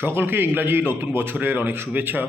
সকলকে ইংরাজি নতুন বছরের অনেক শুভেচ্ছা।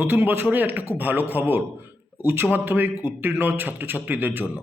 নতুন বছরে একটা খুব ভালো খবর, উচ্চ মাধ্যমিক উত্তীর্ণ ছাত্রছাত্রীদের জন্য।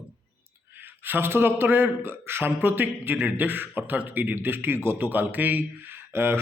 স্বাস্থ্য দপ্তরের সাম্প্রতিক যে নির্দেশ, অর্থাৎ এই নির্দেশটি গতকালকেই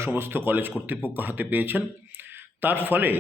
সমস্ত কলেজ কর্তৃপক্ষ হাতে পেয়েছেন। তার ফলে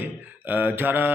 যারা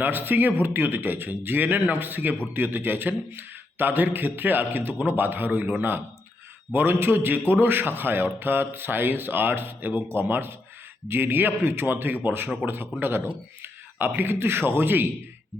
নার্সিংয়ে ভর্তি হতে চাইছেন জিএনএন নার্সিংয়ে ভর্তি হতে চাইছেন, তাদের ক্ষেত্রে আর কিন্তু কোনো বাধা রইল না। বরঞ্চ যে কোনো শাখায়, অর্থাৎ সায়েন্স, আর্টস এবং কমার্স যে নিয়ে আপনি উচ্চ মাধ্যমিকে পড়াশোনা করে থাকুন না কেন, আপনি কিন্তু সহজেই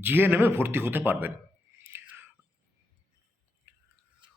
জিএনএমে ভর্তি হতে পারবেন।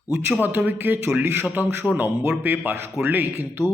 উচ্চ মাধ্যমিকে চল্লিশ শতাংশ নম্বর পেয়ে পাশ করলেই কিন্তু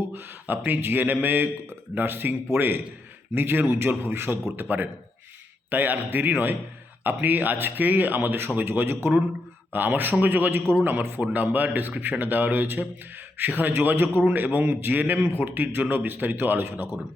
আপনি জিএনএমে নার্সিং পড়ে নিজের উজ্জ্বল ভবিষ্যৎ করতে পারেন। তাই আর দেরি নয়, আপনি আজকেই আমাদের সঙ্গে যোগাযোগ করুন। আমার সঙ্গে যোগাযোগ করুন, আমার ফোন নাম্বার ডেসক্রিপশানে দেওয়া রয়েছে। সেখানে যোগাযোগ করুন এবং জিএনএম ভর্তির জন্য বিস্তারিত আলোচনা করুন।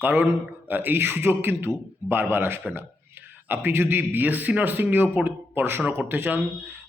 কারণ এই সুযোগ কিন্তু বারবার আসবে না। আপনি যদি বিএসসি নার্সিং নিয়েও পড়াশোনা করতে চান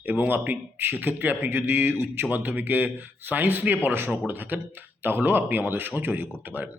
এবং আপনি, সেক্ষেত্রে আপনি যদি উচ্চ মাধ্যমিকে সায়েন্স নিয়ে পড়াশোনা করে থাকেন, তাহলেও আপনি আমাদের সঙ্গে যোগাযোগ করতে পারেন।